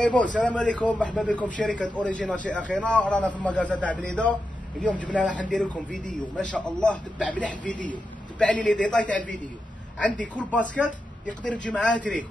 بون السلام عليكم مرحبا بكم في شركه اوريجينال شي اخينا رانا في المغازا تاع بليده اليوم جبنا راح ندير لكم فيديو. ما شاء الله تبع مليح الفيديو تبع لي لي ديتاي تاع الفيديو. عندي كل باسكت يقدر يجي معاها تريكو.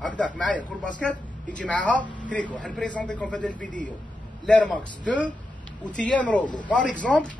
هكذاك معايا كل باسكت يجي معاها تريكو. حنبريزونتيكم في هذا الفيديو. لير ماكس 2 وتيان روبو بار اكزومبل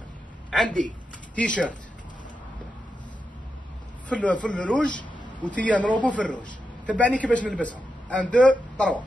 عندي تي شيرت في الروج وتيان روبو في الروج. تبعني كيفاش نلبسها 1 2 3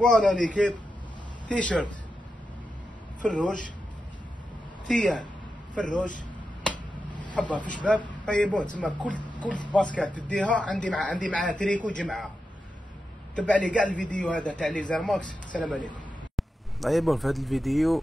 فوالا ليكيب تي شيرت تيان في الروج. حبها في شباب. طيبون تما كل كل باسكات تديها. عندي مع عندي معاها تريكو يجي معاها تبع لي كاع الفيديو هذا تاع لي زير ماكس السلام عليكم. طيب في هذا الفيديو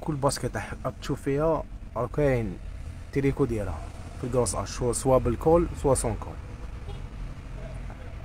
كل باسكت تشوف فيها راه كاين تريكو ديالها. في الكروس أش سوا بالكول سوا سون كول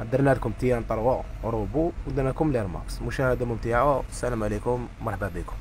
درنا لكم تيان طروا روبو ودرنا لكم لير ماكس. مشاهدة ممتعة السلام عليكم مرحبا بكم.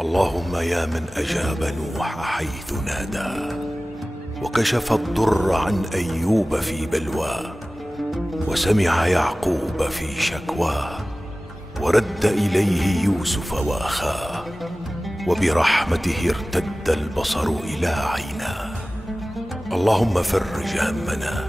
اللهم يا من أجاب نوح حيث نادى وكشف الضر عن أيوب في بلواه وسمع يعقوب في شكواه ورد إليه يوسف وأخاه وبرحمته ارتد البصر إلى عيناه. اللهم فرج همنا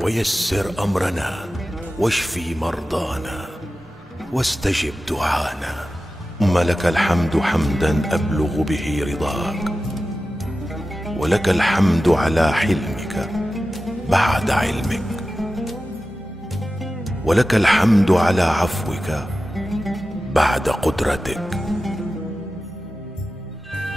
ويسر أمرنا واشفي مرضانا واستجب دعانا. ثم لك الحمد حمدا أبلغ به رضاك ولك الحمد على حلمك بعد علمك ولك الحمد على عفوك بعد قدرتك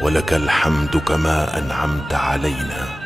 ولك الحمد كما أنعمت علينا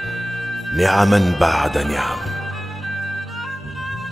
نعما بعد نعم.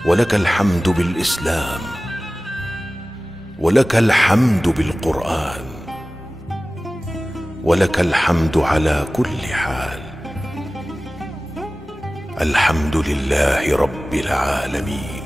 ولك الحمد بالإسلام ولك الحمد بالقرآن ولك الحمد على كل حال. الحمد لله رب العالمين.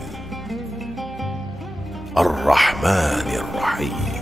الرحمن الرحيم.